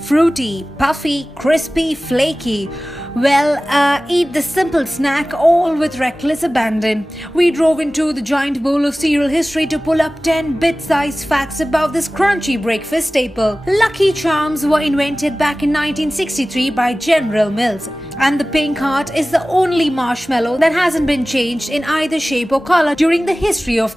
Fruity, puffy, crispy, flaky. Well, uh, eat the simple snack all with reckless abandon. We drove into the giant bowl of cereal history to pull up 10 bit sized facts about this crunchy breakfast staple. Lucky Charms were invented back in 1963 by General Mills, and the pink heart is the only marshmallow that hasn't been changed in either shape or color during the history of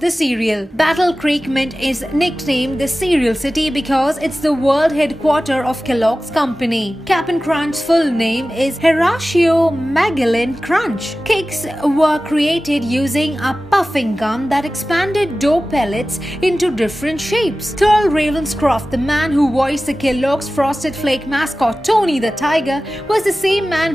the cereal. Battle Creek Mint is nicknamed the Cereal City because it's the world headquarters of Kellogg's company. Cap'n Crunch's full name is Horatio Magellan Crunch. Kix were created using a puffing gun that expanded dough pellets into different shapes. Thurl Ravenscroft, the man who voiced the Kellogg's Frosted Flake mascot Tony the Tiger, was the same man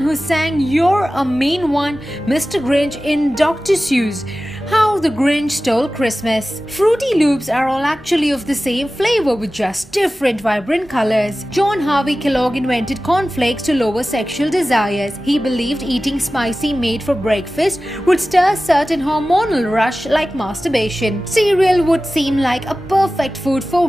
who sang You're a Mean One, Mr. Grinch in Dr. Seuss. How the Grinch Stole Christmas. Fruity Loops are all actually of the same flavor with just different vibrant colors. John Harvey Kellogg invented cornflakes to lower sexual desires. He believed eating spicy made for breakfast would stir a certain hormonal rush like masturbation. Cereal would seem like a perfect food for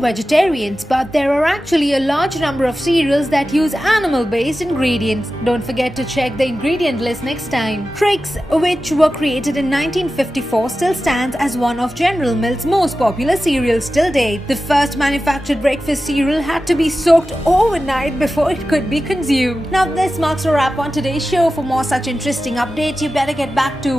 vegetarians, but there are actually a large number of cereals that use animal based ingredients. Don't forget to check the ingredient list next time. Trix, which were created in 1954, still stands as one of General Mills' most popular cereals till date. The first manufactured breakfast cereal had to be soaked overnight before it could be consumed. Now, this marks a wrap on today's show. For more such interesting updates, you better get back to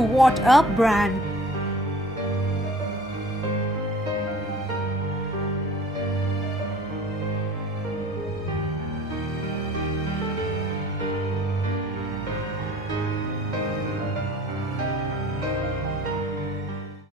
What Up brand.